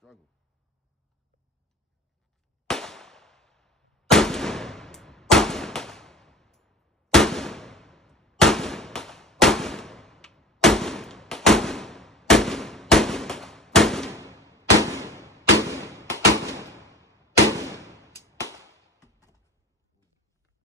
struggle.